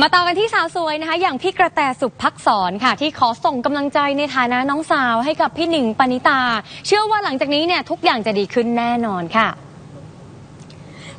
มาต่อกันที่สาวสวยนะคะ อย่างพี่กระแตสุพักษรค่ะ ที่ขอส่งกำลังใจในฐานะน้องสาวให้กับพี่หนิงปณิตา เชื่อว่าหลังจากนี้เนี่ยทุกอย่างจะดีขึ้นแน่นอนค่ะ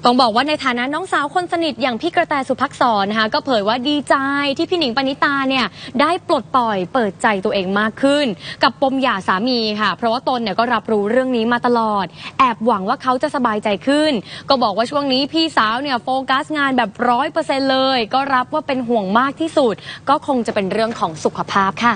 ต้องบอกว่าในฐานะน้องสาวคนสนิทอย่างพี่กระแตสุภักษรนะคะก็เผยว่าดีใจที่พี่หนิงปณิตาเนี่ยได้ปลดปล่อยเปิดใจตัวเองมากขึ้น กับปมหย่าสามีค่ะ เพราะว่าตนเนี่ยก็รับรู้เรื่องนี้มาตลอด แอบหวังว่าเขาจะสบายใจขึ้น ก็บอกว่าช่วงนี้พี่สาวเนี่ยโฟกัสงานแบบร้อยเปอร์เซ็นเลย ก็รับว่าเป็นห่วงมากที่สุด ก็คงจะเป็นเรื่องของสุขภาพค่ะ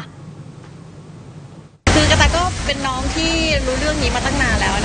คือกระแตก็เป็นน้องที่รู้เรื่องนี้มาตั้งนานแล้วนะ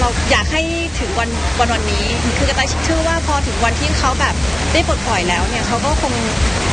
เราอยากให้ถึงวันวันวันนี้ คือกระต่ายเชื่อว่าพอถึงวันที่เขาแบบได้ปลดปล่อยแล้วเนี่ยเขาก็คง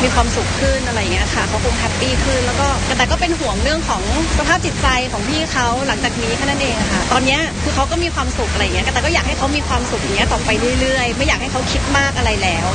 มีความสุขขึ้นอะไรอย่างเงี้ยค่ะเขาคงแฮปปี้ขึ้นแล้วก็กระต่ายก็เป็นห่วงเรื่องของสภาพจิตใจของพี่เขาหลังจากนี้แค่นั้นเองค่ะ ตอนเนี้ยคือเขาก็มีความสุขอะไรอย่างเงี้ยกระต่ายก็อยากให้เขามีความสุขอย่างเงี้ยต่อไปเรื่อยๆ ไม่อยากให้เขาคิดมากอะไรแล้ว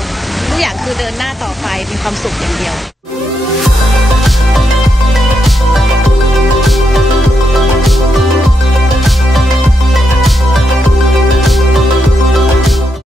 ทุกอย่างคือเดินหน้าต่อไปมีความสุขอย่างเดียว